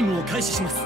任務を開始します。こ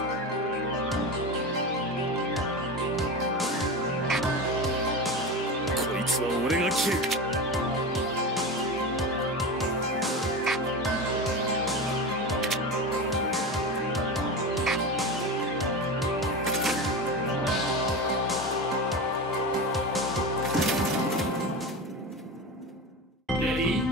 いつは俺が切る。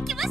行きましょ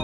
う。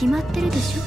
決まってるでしょ？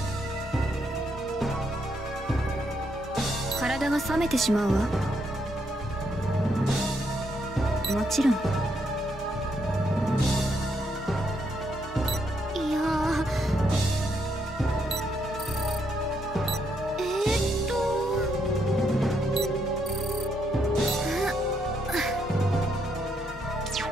体が冷めてしまうわ。もちろん。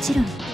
ちろん。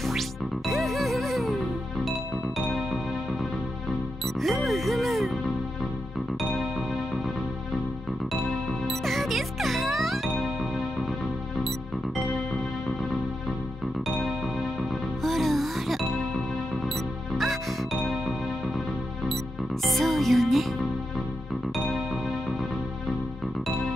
Thanks.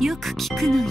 よく聞くのよ。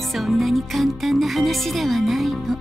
そんなに簡単な話ではないの。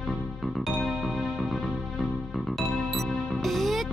えー、っ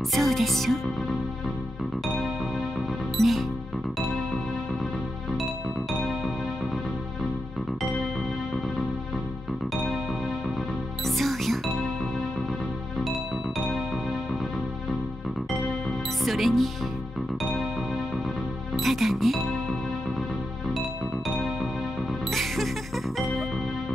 と。そうでしょ。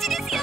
ちですよ。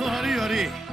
ああ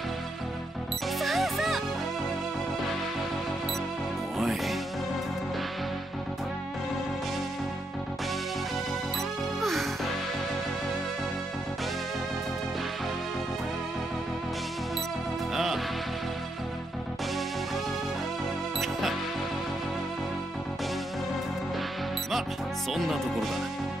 そんなところだ。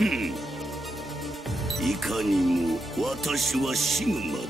いかにも私はシグマだ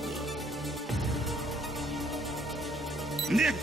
ねっ。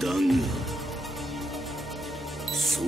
だがそう。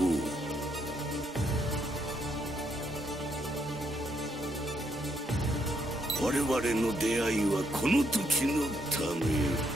我々の出会いはこの時のため。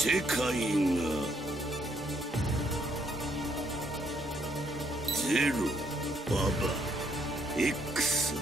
世界がゼロババ X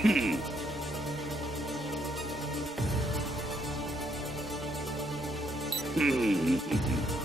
ふん。ふん。さ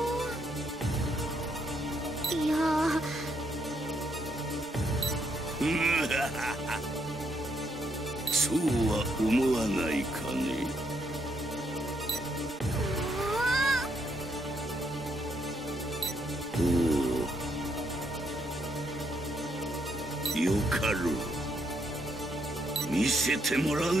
見せてもらうぞ。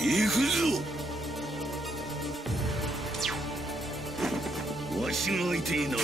行くぞ。わしが相手になる。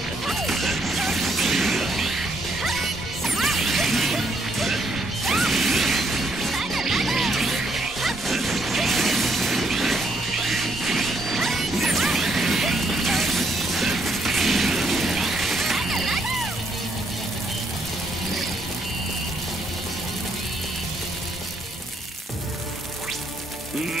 さ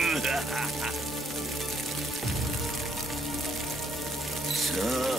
あ。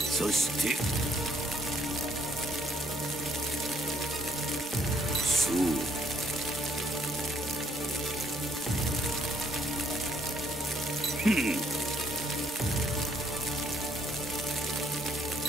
そして。そう。ふん。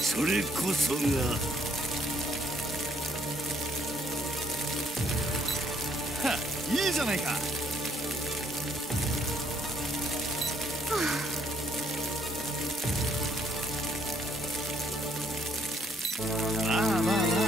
それこそが。ないか。まあまあまあ。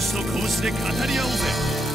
拳と拳で語り合おうぜ。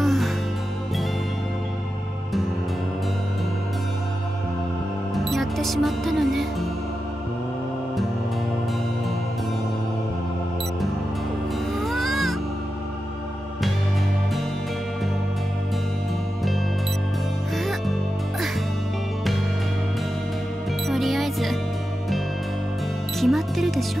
ってるでしょ。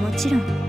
もちろん。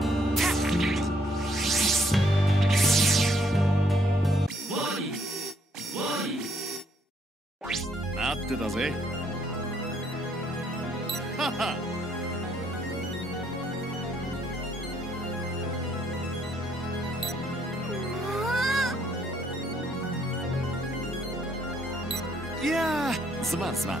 いやすまんすまん。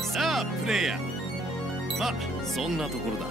さあプレイヤー。まそんなところだ。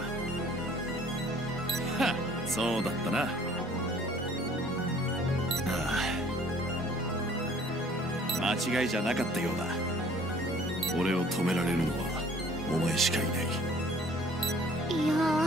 はそうだったな。ああ。間違いじゃなかったようだ。俺を止められるのはお前しかいない。いや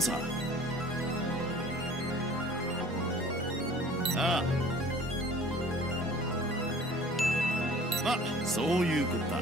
さああ。まあそういうことだ。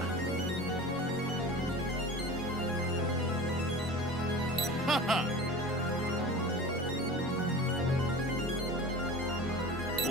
はは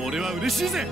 俺は嬉しいぜ。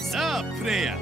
さあプレイヤー。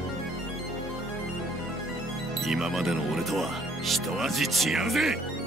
今までの俺とは一味違うぜ。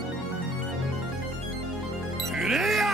プ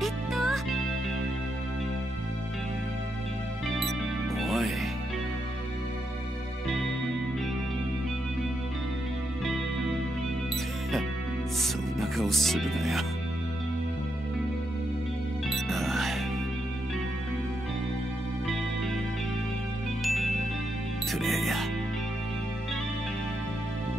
えっとおい。そんな顔するなよ。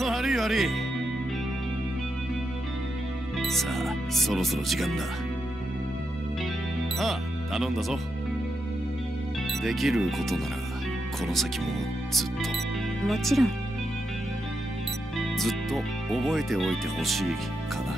悪い悪い。さあそろそろ時間だ。ああ頼んだぞ。できることならこの先もずっと。もちろん。ずっと覚えておいてほしいかな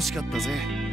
楽しかったぜ。